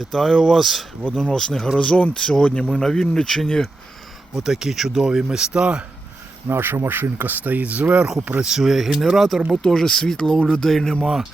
Вітаю вас, водоносний горизонт. Сьогодні ми на Вінниччині. Отакі чудові міста. Наша машинка стоїть зверху, працює генератор, бо теж світла у людей нема.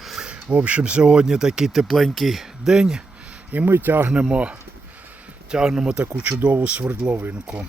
В общем, сьогодні такий тепленький день, і ми тягнемо, тягнемо таку чудову свердловинку.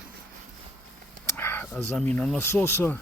Заміна насоса.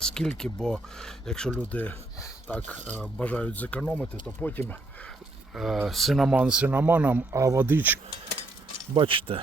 Скільки, бо якщо люди так е, бажають зекономити, то потім синаман синаманом, а водичка, бачите,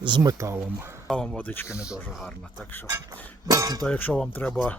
з металом. Металом водичка не дуже гарна. Так що, ну, якщо вам треба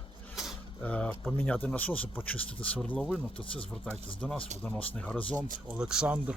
е, поміняти насоси, почистити свердловину, то це звертайтесь до нас, водоносний горизонт, Олександр,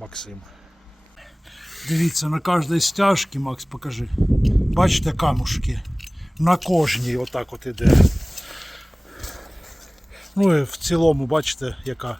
Максим. Дивіться, на кожній стяжці, Макс, покажи. Бачите камушки? На кожній отак от іде. Ну і в цілому, бачите, яка.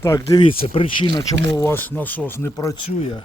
Так, дивіться, причина, чому у вас насос не працює.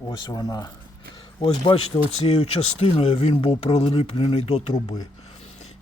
Ось вона. Ось бачите, оцією частиною він був приліплений до труби.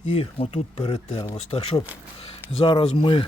І отут перетерлось. Так що зараз ми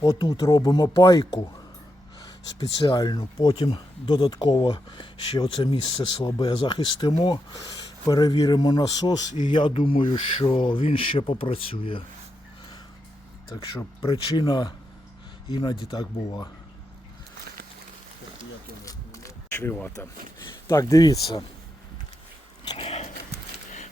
отут робимо пайку спеціальну, потім додатково ще оце місце слабе захистимо, перевіримо насос і я думаю, що він ще попрацює. Так що причина іноді так була. Чревата. Так, дивіться.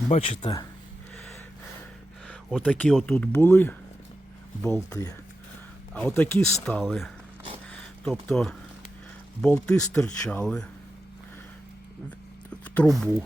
Бачите? Отакі отут були болти, а отакі стали. Тобто болти стирчали в трубу,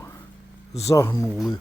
загнули,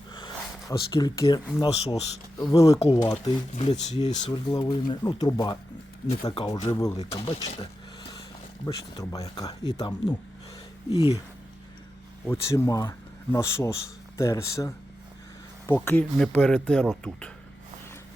оскільки насос великуватий для цієї свердловини. Ну, труба не така вже велика, бачите? Бачите, труба яка. І там, ну, і оціма насос терся, поки не перетер отут.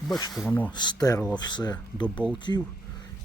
Бачите, воно стерло все до болтів.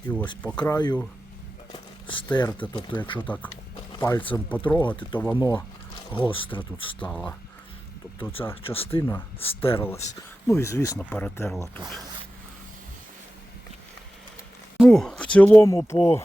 І ось по краю стерте. Тобто, якщо так пальцем потрогати, то воно гостре тут стало. Тобто ця частина стерлась. Ну і звісно перетерла тут. Ну, в цілому по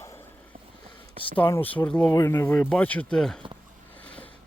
стану свердловини ви бачите.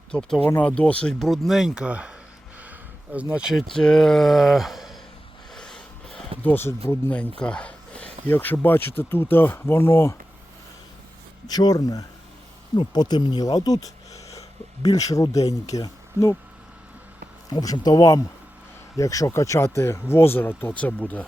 Тобто вона досить брудненька. Значить, е- досить брудненька. Якщо бачите, тут е, воно чорне, ну, потемніло, а тут більш руденьке. Ну, в общем-то, вам, якщо качати в озеро, то це буде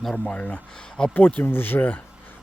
нормально. А потім вже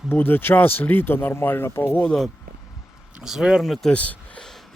буде час, літо, нормальна погода. Звернетесь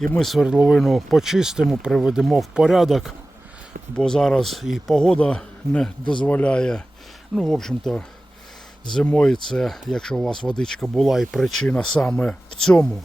і ми свердловину почистимо, приведемо в порядок, бо зараз і погода не дозволяє. Ну, в общем-то, зимою це, якщо у вас водичка була і причина саме в цьому,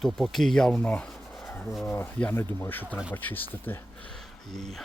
то поки явно е, я не думаю, що треба чистити її.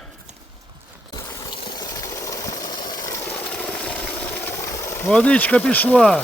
Водичка пішла.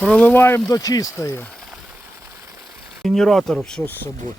Проливаємо до чистої. Генератор все з собою.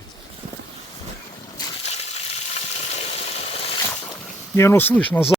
Не, ну слышно,